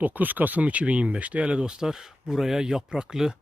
9 Kasım 2025 değerli dostlar buraya yapraklı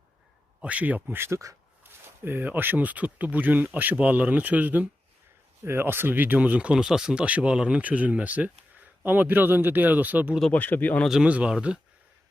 aşı yapmıştık. Ee, aşımız tuttu. Bugün aşı bağlarını çözdüm. Ee, asıl videomuzun konusu aslında aşı bağlarının çözülmesi. Ama biraz önce değerli dostlar burada başka bir anacımız vardı.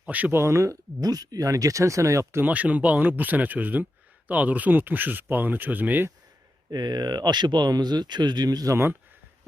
Aşı bağını bu yani geçen sene yaptığım aşının bağını bu sene çözdüm. Daha doğrusu unutmuşuz bağını çözmeyi. Ee, aşı bağımızı çözdüğümüz zaman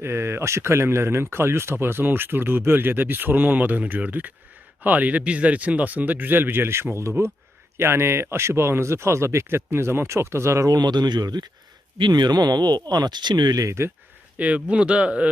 e, aşı kalemlerinin kalyus tabakasını oluşturduğu bölgede bir sorun olmadığını gördük. Haliyle bizler için de aslında güzel bir gelişme oldu bu. Yani aşı bağınızı fazla beklettiğiniz zaman çok da zarar olmadığını gördük. Bilmiyorum ama o anaç için öyleydi. E, bunu da e,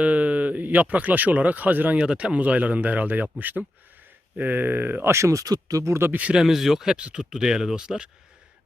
yapraklaşı olarak Haziran ya da Temmuz aylarında herhalde yapmıştım. E, aşımız tuttu. Burada bir firemiz yok. Hepsi tuttu değerli dostlar.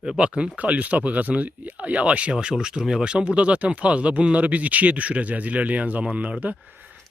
E, bakın kalyus tabakasını yavaş yavaş oluşturmaya başladım. Burada zaten fazla. Bunları biz ikiye düşüreceğiz ilerleyen zamanlarda.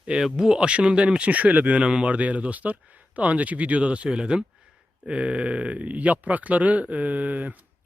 E, bu aşının benim için şöyle bir önemi var değerli dostlar. Daha önceki videoda da söyledim. E, yaprakları e,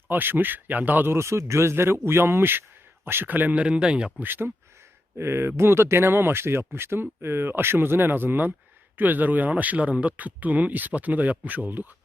aşmış, yani daha doğrusu gözleri uyanmış aşı kalemlerinden yapmıştım. E, bunu da deneme amaçlı yapmıştım. E, aşımızın en azından gözleri uyanan aşıların da tuttuğunun ispatını da yapmış olduk.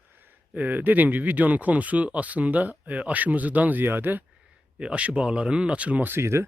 E, dediğim gibi videonun konusu aslında e, aşımızdan ziyade e, aşı bağlarının açılmasıydı.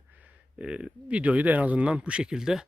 E, videoyu da en azından bu şekilde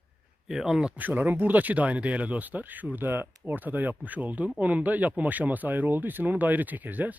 e, anlatmış olalım. Buradaki de aynı değerli dostlar. Şurada ortada yapmış olduğum. Onun da yapım aşaması ayrı olduğu için onu da ayrı çekeceğiz.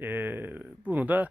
E, bunu da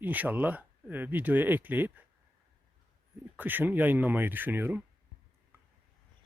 inşallah e, videoya ekleyip kışın yayınlamayı düşünüyorum.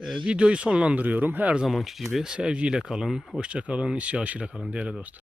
Videoyu sonlandırıyorum. Her zamanki gibi sevgiyle kalın, hoşça kalın, isyasıyla kalın değerli dostlar.